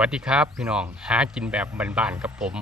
วัสดีครับพี่น้องหากินแบบบ้านๆกับผม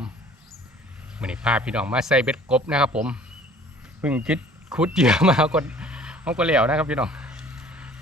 วันนี้พาพี่น้องมาใส่เบ็ดกบนะครับ ผมเพิ่งคิดคุดเหยื่อมาก็เอาก็แล้วนะครับพี่น้อง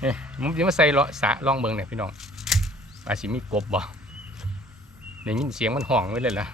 นี่ผมจะมาใส่เลาะสะล่องเบิงเนี่ยพี่น้องปลาสิมีกบบ่ได้ยินเสียงมันห่องไว้เลยล่ะ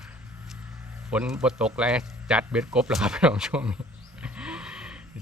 ฝนบดตกแล้วจัดเบ็ดกบแล้วครับพี่น้องช่วงนี้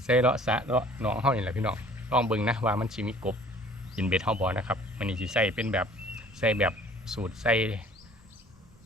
ใส่เลาะสะเลาะหนองเฮานี่แหละพี่น้องลองเบิงนะว่ามันสิมีกบกินเบ็ดเฮาบ่นะครับมันนี่สิใส่เป็นแบบใส่แบบ สูตรใส่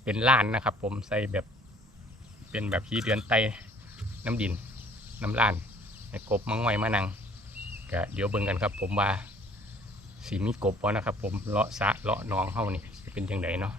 เป็นล้านนะครับ ผมใส่แบบเป็นแบบขี้เดือนไตน้ำดินน้ำล้านในกบมังไว้มานังก็เดี๋ยวเบิ่งกันครับ ผมว่าสีมีกบบ่นะครับ ผมเลาะสะเลาะนองเฮานี่จะเป็นยังไงเนาะ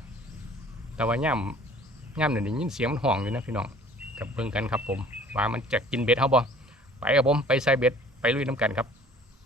แต่ว่าย่ำย่ำเนี่ยได้ยินเสียงมันห่องอยู่นะพี่น้องกับเบิ่งกันครับ ผมว่ามันจะกินเบ็ดเฮาบ่ไปครับผมไปใส่เบ็ดไปลุยน้ำกันครับ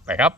ไปครับ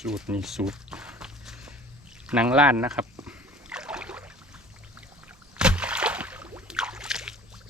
สู ตรนี่สูตรนางล้านนะครับ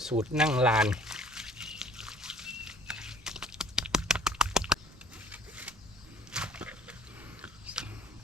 สูตรนั่งลาน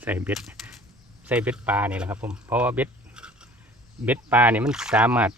ใส่เบ็ดใส่เบ็ดปลาเนี่ยแหละครับผมเพราะว่าเบ็ดเบ็ดปลาเนี่ยมันสามารถ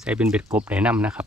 ใส่เป็นเบ็ดกบได้น้ำนะครับ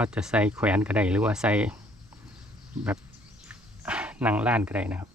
เขาจะใส่แขวนก็ได้หรือว่าใส่แบบนางล้านก็ได้นะครับ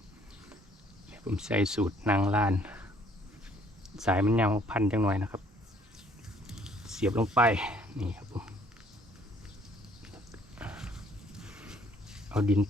ผมใส่สูตรนางล้าน สายมันยาวพันจังหน่อยนะครับ เสียบลงไปนี่ครับผมเอาดิน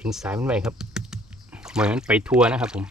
ถึงสายมันไว้ครับบ่ให้มันไปทั่วนะครับผม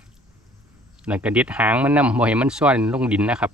หลังกระเด็ดหางมันนำบ่ให้มันซ่อนลงดินนะครับ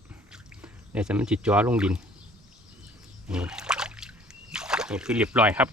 เดี๋ยวจะมันจิตจ่อลงดินนี่ นี่คือเรียบร้อยครับ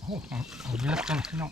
โอ้โหเอาเยอะจังพี่น้อง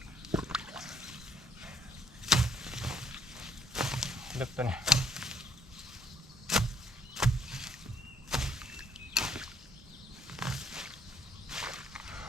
เลือกตัวนี้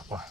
โอ้ย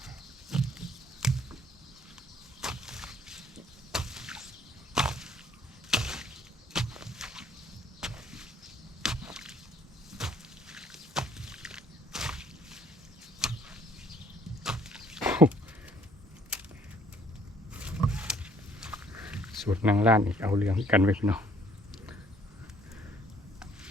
สูตรนางล้านอีกเอาเรื่องกันไว้พี่น้อง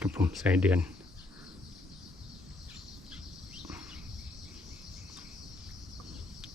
กับผมใส่เดือน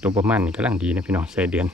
ตัวประมาณนี้กำลังดีนะพี่น้องใส่เดือน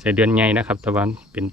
ใส่เดือนใหญ่นะครับแต่ว่าเป็น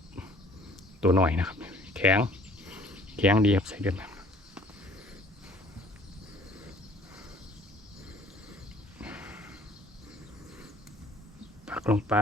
ตัวหน่อยนะครับ แข็งแข็งดีครับใส่เดือน ลงไป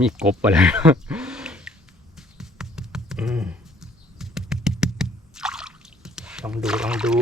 มีกบอะไรอืมลองดูลองดู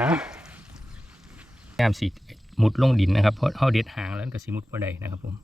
ฮะพยายามสี มุดลงดินนะครับเพราะเขาเด็ดหางแล้วนก็สีมุดพอได้นะครับ ผม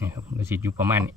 นี่ครับผมก็สีอยู่ประมาณนี้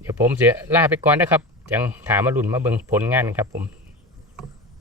เดี๋ยวผมจะล่าไปก่อนนะครับยังถามมารุ่นมาเบิ่งผลงานครับ ผม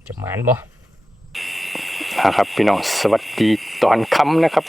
จะหมานบ่ครับพี่น้องสวัสดีตอนค่ำนะครับ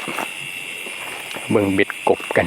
เบิ่งเบ็ดกบกัน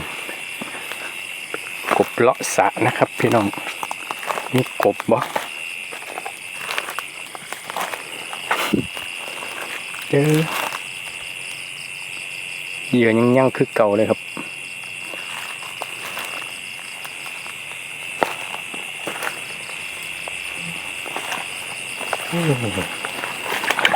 กบเลาะสะนะครับ พี่น้องมีกบบ่เจอ เหยื่อยังยั่งคือเก่าเลยครับ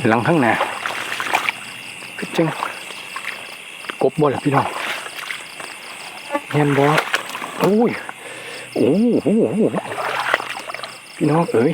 หหลังข้างหน้าคือจังกบบ่ล่ะพี่น้องเห็นบ่โอ้ยโอ้โหพี่น้องเอ๋ย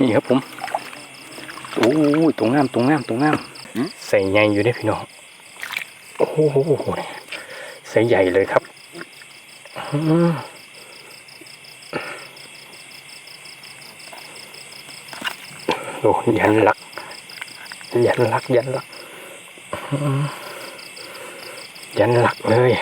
นี่ครับผมโอ้ยตรงงามตรงงามตรงงาม ใส่ใหญ่อยู่เด้พี่น้องโอ้โหใส่ใหญ่เลยครับโอ้ยันหลัก ยันหลัก ยันหลัก ยันหลักเลย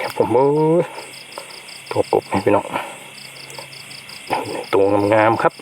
ครับผมเอ้ยตัวกบให้พี่น้อง ตัวงามๆครับ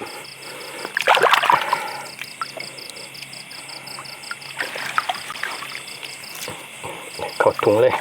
เข้าถุงเลย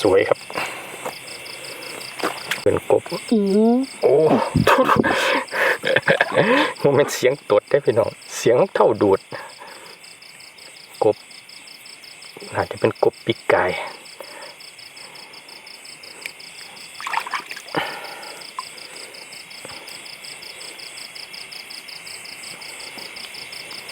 สวยครับ เป็นกบโอ้ทุดมันเป็นเสียงตดได้พี่น้อง เสียงเท่าดูด กบอาจจะเป็นกบปีกไก่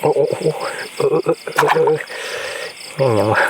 โอ้โอ้โอ้เออเออเออเออแม่งยังวะ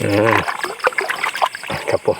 อืมครับผม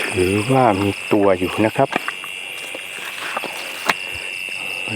ถือว่ามีตัวอยู่นะครับ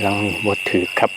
ลังบดถือครับ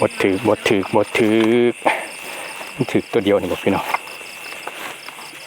บดถือบดถือบดถือถือตัวเดียวนี่บอกพี่น้อง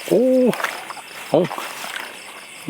โอ้โอ้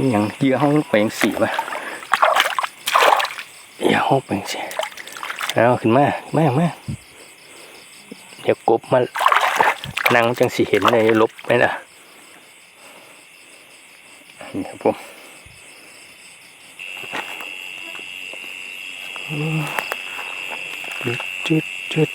นี่ยังเยื่อห้องไปยังสีวะเหยื่อห้องไปยังสีแล้วขึ้นมามามาเดี๋ยวกบมานั่งจังสีเห็นในลบไหมนะนี่ครับผมจุดจุดจุด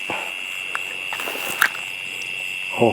โอ้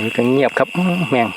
นี่ก็เงียบครับแมง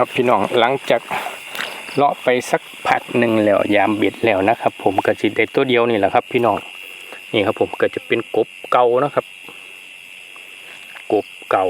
ครับพี่น้องหลังจากเลาะไปสักพักหนึ่งแล้วยามเบ็ดแล้วนะครับ ผมก็จะได้ตัวเดียวนี่แหละครับ พี่น้องนี่ครับผมก็จะเป็นกบเก่านะครับ กบเก่า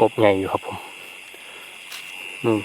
กบใหญ่อยู่ครับผมอืม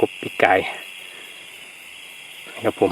กบปีกไก่ครับผม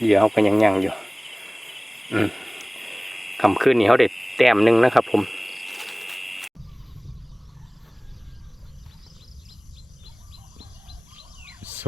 เหยื่อเขาก็ยังยังอยู่ อืมคำขึ้นนี่เขาได้แต้มหนึ่งนะครับ ผม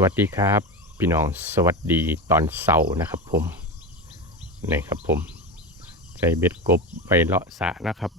วัสดีครับ พี่น้องสวัสดีตอนเสาร์นะครับผมนี่ครับผม ใจเบ็ดกบไปเลาะสะนะครับ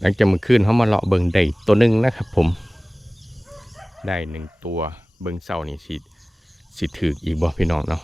หลังจากมื่อคืนเขามาเลาะเบิงได้ตัวหนึ่งนะครับผม ได้หนึ่งตัวเบิงเสาร์นี่สิสิถืออีกบ่พี่น้องเนาะ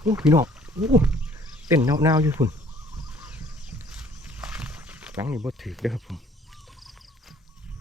โอ้พี่น้องโอ้เต้นเน่าๆอยู่คุณหลังนี่บ่ถือเด้อครับผม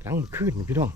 หลังมื่อคืนนี่พี่น้อง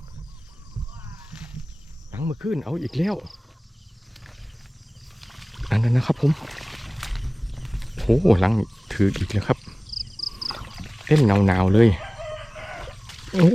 หลังมาขึ้นเอาอีกแล้ว อันนั้นนะครับผมโอ้หลังถืออีกแล้วครับเต้นหนาวๆเลยโอ้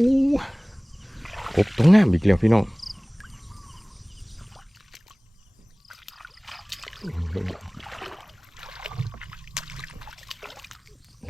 กบตรงงาอีกแล้วพี่น้อง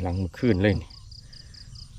หลังมาขึ้นเลยนี่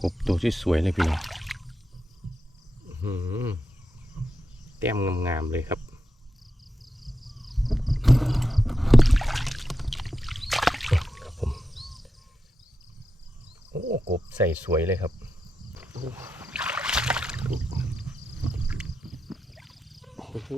กบตัวที่สวยเลยพี่น้องอื้อหือ แต้มงามๆเลยครับครับผมโอ้กบใส่สวยเลยครับโอ้โห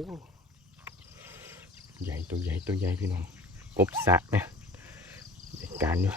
ใหญ่ตัวใหญ่ตัวใหญ่พี่น้องกบสะเนี่ยเด็กการอยู่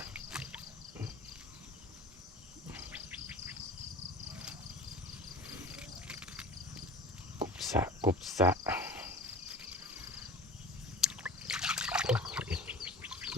กบสะกบสะ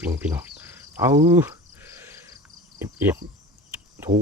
มึงพี่น้อง เอาเอียบเอียบทู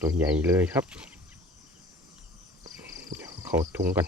ตัวใหญ่เลยครับ เขาทุงกัน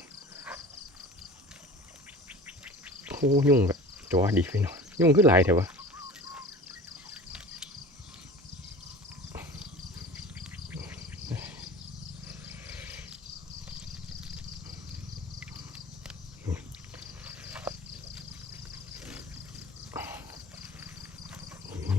โอ้ยุ่งกับจอดีพี่น้อง ยุ่งขึ้นหลายแถววะ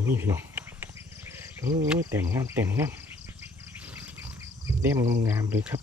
มีพี่น้องโอ้ย เต็มงามเต็มงามเต็มงามเลยครับ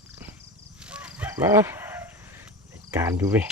มาการดูเว้ย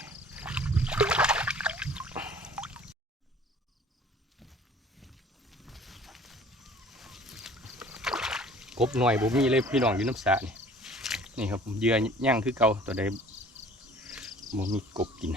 กบหน่อยบ่มีเลยพี่น้องอยู่น้ำสะนี่นี่ครับผมเหยื่อย่างคือเก่าตัวใดบ่มีกบกิน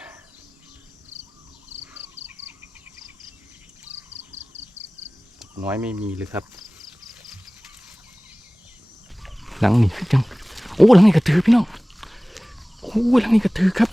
น้อยไม่มีเลยครับ หลังนี้คือจังโอ้หลังนี้กระตือพี่น้องโอ้หลังนี้กระตือครับ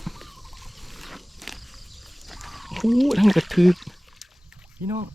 โอ้หลังนี้กระตือพี่น้อง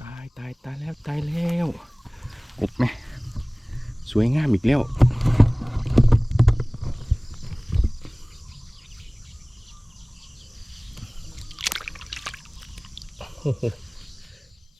ตายตายตายแล้วตายแล้วกบไหมสวยงามอีกแล้ว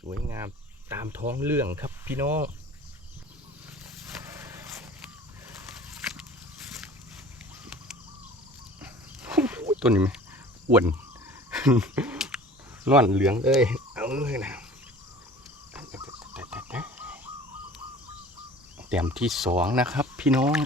สวยงามตามท้องเรื่องครับพี่น้อง โอ้ย ตัวนี้ไหมอ้วนนอนเหลืองเลยเอาเลยนะแต้มที่สองนะครับ พี่น้อง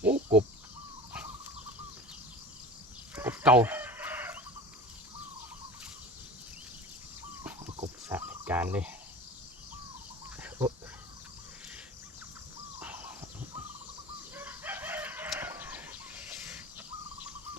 โอ้กบกบเก่ากบสะในการเลยโอ้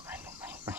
ไปลงไปลงไป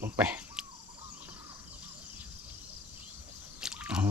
ล งไปอ๋อ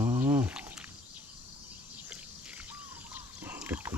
เดี๋ยวผ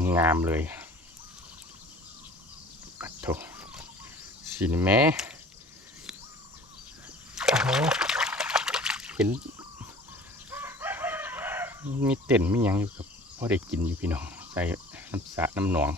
มงามๆเลยปัดโถสินแม่โอ้โหเห็น มีเต็นมีหยังอยู่กับพ่อได้กินอยู่พี่น้อง ใส่น้ำสระน้ำหนอง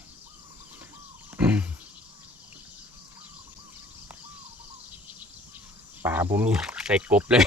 ป่า บุมีใส่กบเลย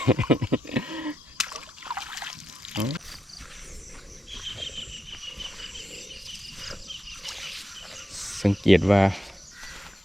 สังเกตว่า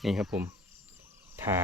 นี่ครับผมถ้า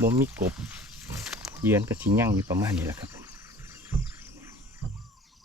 บ่มีกบ เยือนกับสิย่างอยู่ประมาณนี้แหละครับ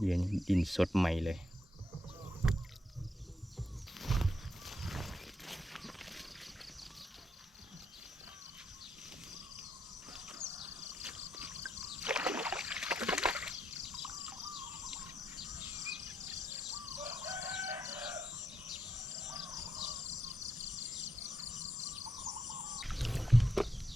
เยือนดินสดใหม่เลย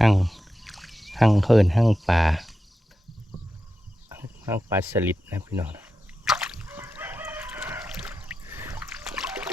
หั่ง ห้างเฮินห้างปลาห้างปลาสลิดนะพี่น้อง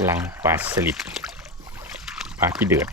ลังปลาสลิดปลาที่เดือด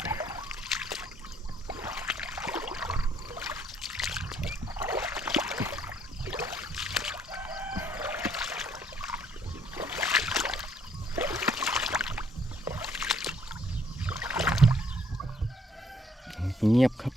เงียบครับ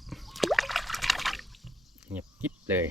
เงียบกิ๊บเลย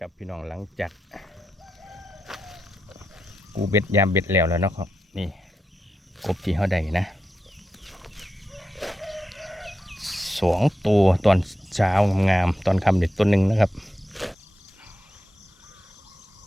กับพี่น้องหลังจากกูเบ็ดยามเบ็ดแล้วแล้วนะครับ นี่กบที่เขาได้นะสองตัวตอนเช้างามๆตอนคำเด็ดตัวหนึ่งนะครับ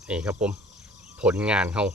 นี่ครับผม ผลงานเขา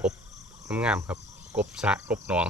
กบงามๆครับ กบสะกบหนอง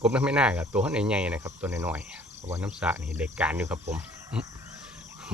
กบน้ำไม่น่ากับตัวเขาใหญ่ๆนะครับ ตัวน้อยๆ เพราะว่าน้ำสระนี่เด็กการอยู่ครับผมอื้อ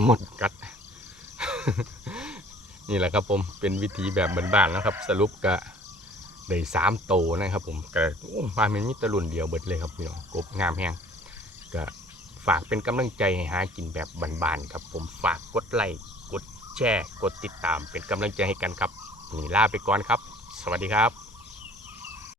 หมดกัด นี่แหละครับผมเป็นวิธีแบบบ้านๆนะครับ สรุปก็ได้สามโตวนะครับ ผมก็โอ้มาเป็นมิตรรุ่นเดียวเบิดเลยครับพี่น้องกบงามแฮงก็ฝากเป็นกำลังใจให้หากินแบบบ้านๆครับ ผมฝากกดไลค์กดแชร์กดติดตามเป็นกำลังใจให้กันครับนี่ลาไปก่อนครับ สวัสดีครับ